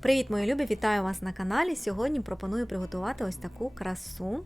Привіт, мої любі! Вітаю вас на каналі. Сьогодні пропоную приготувати ось таку красу.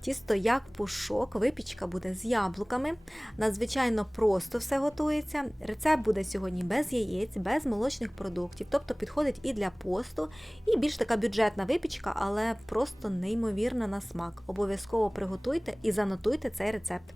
Тісто як пушок, випічка буде з яблуками. Надзвичайно просто все готується. Рецепт буде сьогодні без яєць, без молочних продуктів, тобто підходить і для посту, і більш така бюджетна випічка, але просто неймовірна на смак. Обов'язково приготуйте і занотуйте цей рецепт.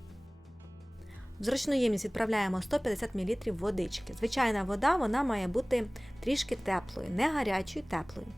В зручну ємність відправляємо 150 мл водички. Звичайна вода вона має бути трішки теплою, не гарячою, теплою.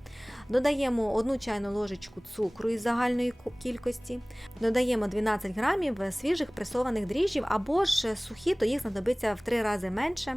Додаємо 1 чайну ложечку цукру із загальної кількості, додаємо 12 грамів свіжих пресованих дріжджів або ж сухі, то їх знадобиться в 3 рази менше,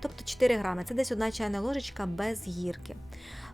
тобто 4 грами. Це десь 1 чайна ложечка без гірки.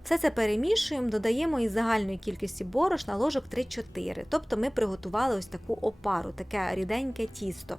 Все це перемішуємо, додаємо із загальної кількості борошна ложок 3-4. Тобто ми приготували ось таку опару, таке ріденьке тісто.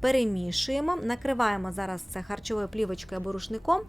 Перемішуємо, накриваємо зараз це харчовою плівочкою або рушником,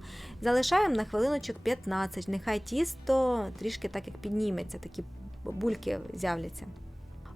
залишаємо на хвилиночок 15. Нехай тісто трішки так як підніметься, такі бульки з'являться.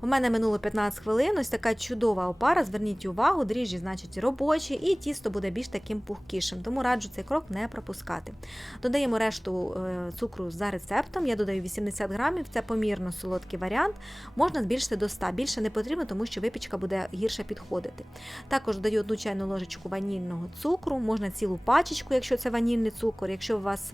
У мене минуло 15 хвилин, ось така чудова опара. Зверніть увагу, дріжджі, значить, робочі, і тісто буде більш таким пухкішим, тому раджу цей крок не пропускати. Додаємо решту е, цукру за рецептом. Я додаю 80 грамів, це помірно солодкий варіант. Можна збільшити до 100, більше не потрібно, тому що випічка буде гірше підходити. Також додаю одну чайну ложечку ванільного цукру, можна цілу пачечку, якщо це ванільний цукор. Якщо у вас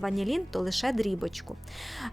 ванілін, то лише дрібочку.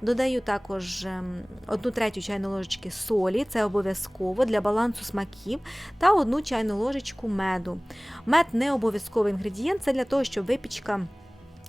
Додаю також ем, одну третю чайну ложечки солі, це обов'язково обов'язково для балансу смаків та одну чайну ложечку меду. Мед не обов'язковий інгредієнт, це для того, щоб випічка.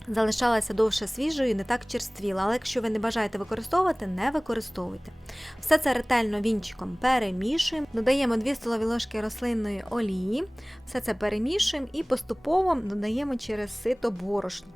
Залишалася довше свіжою і не так черствіла, але якщо ви не бажаєте використовувати, не використовуйте. Все це ретельно вінчиком перемішуємо, додаємо 2 столові ложки рослинної олії, все це перемішуємо і поступово додаємо через сито борошно.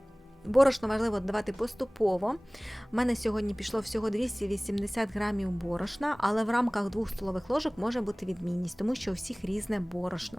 Борошно важливо додавати поступово. У мене сьогодні пішло всього 280 грамів борошна, але в рамках 2 столових ложок може бути відмінність, тому що у всіх різне борошно.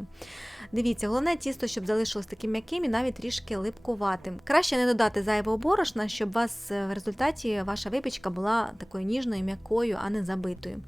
Дивіться, головне тісто, щоб залишилось таким м'яким і навіть трішки липкуватим. Краще не додати зайвого борошна, щоб у вас е, в результаті ваша випічка була такою ніжною, м'якою, а не забитою.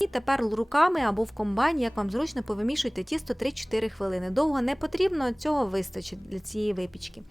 І тепер руками або в комбайні, як вам зручно, повимішуйте тісто 3-4 хвилини. Довго не потрібно, цього вистачить для цієї випічки.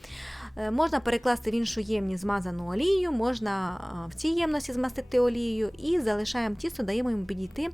Е, можна перекласти в іншу ємність змазану олією, можна в цій ємності змастити олією і залишаємо тісто, даємо йому підійти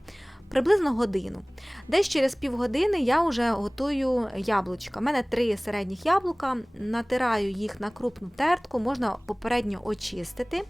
приблизно годину. Десь через півгодини я вже готую яблучка. У мене три середніх яблука, натираю їх на крупну тертку, можна попередньо очистити.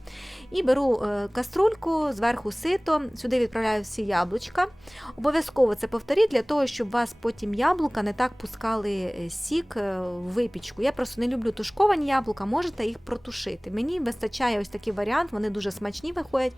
І беру е, каструльку, зверху сито, сюди відправляю всі яблучка. Обов'язково це повторіть, для того, щоб вас потім яблука не так пускали е, сік е, в випічку. Я просто не люблю тушковані яблука, можете їх протушити. Мені вистачає ось такий варіант, вони дуже смачні виходять.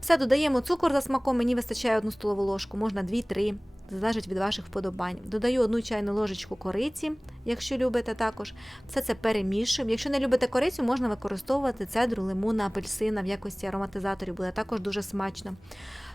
Все, додаємо цукор за смаком, мені вистачає одну столову ложку, можна 2-3, залежить від ваших вподобань. Додаю одну чайну ложечку кориці, якщо любите також. Все це перемішуємо. Якщо не любите корицю, можна використовувати цедру, лимуна, апельсина в якості ароматизаторів, буде також дуже смачно.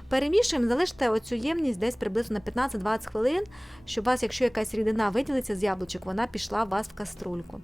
Перемішуємо, залиште оцю ємність десь приблизно на 15-20 хвилин, щоб у вас, якщо якась рідина виділиться з яблучок, вона пішла у вас в каструльку.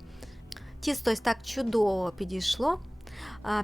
Тісто ось так чудово підійшло.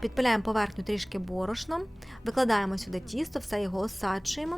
Підпиляємо поверхню трішки борошном, викладаємо сюди тісто, все його осаджуємо.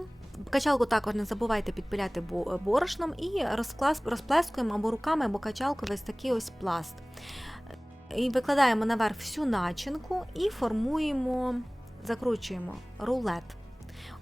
Качалку також не забувайте підпиляти борошном і розплескуємо або руками, або качалкою ось такий ось пласт. І Викладаємо наверх всю начинку і формуємо, закручуємо рулет.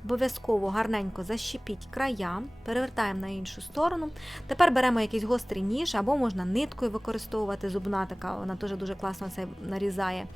Обов'язково гарненько защепіть края, перевертаємо на іншу сторону. Тепер беремо якийсь гострий ніж, або можна ниткою використовувати, зубна така, вона теж дуже класно це нарізає.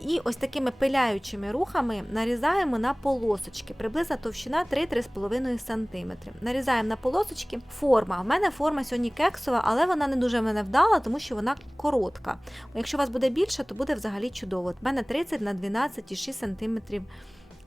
І ось такими пиляючими рухами нарізаємо на полосочки, приблизно товщина 3-3,5 см. Нарізаємо на полосочки форма. У мене форма сьогодні кексова, але вона не дуже мене вдала, тому що вона коротка. Якщо у вас буде більше, то буде взагалі чудово. У мене 30 на 12,6 см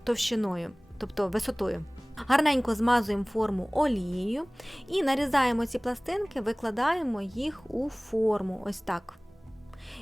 товщиною тобто висотою. Гарненько змазуємо форму олією і нарізаємо ці пластинки, викладаємо їх у форму. Ось так.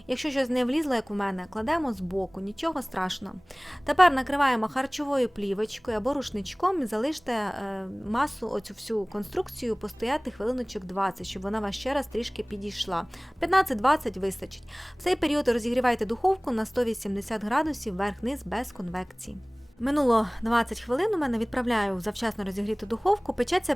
Якщо щось не влізло, як у мене, кладемо збоку, нічого страшного. Тепер накриваємо харчовою плівочкою або рушничком і залиште е, масу, оцю всю конструкцію постояти хвилиночок 20, щоб вона вас ще раз трішки підійшла. 15-20 вистачить. В цей період розігрівайте духовку на 180 градусів вверх-низ без конвекції. Минуло 20 хвилин. У мене відправляю завчасно розігріту духовку. Печеться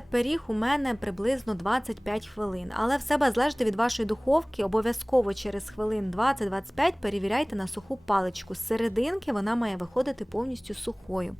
пиріг у мене приблизно 25 хвилин. Але все залежить від вашої духовки. Обов'язково через хвилин 20-25 перевіряйте на суху паличку. З серединки вона має виходити повністю сухою.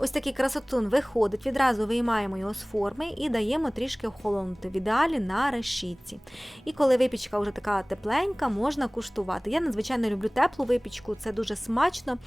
Ось такий красотун виходить, відразу виймаємо його з форми і даємо трішки охолонути в ідеалі на решітці. І коли випічка вже така тепленька, можна куштувати. Я надзвичайно люблю теплу випічку, це дуже смачно.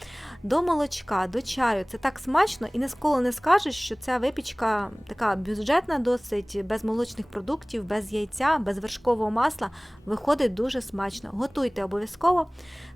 До молочка, до чаю це так смачно і ніколи не скажеш, що ця випічка така бюджетна, досить без молочних продуктів, без яйця, без вершкового масла. Виходить дуже смачно. Готуйте обов'язково.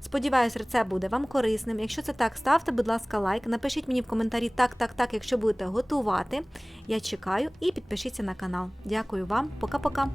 Сподіваюсь, рецепт буде вам корисним. Якщо це так, ставте, будь ласка, лайк. Напишіть мені в коментарі так, так, так, якщо будете готувати. Я чекаю і підпишіться на канал. Дякую вам, пока-пока.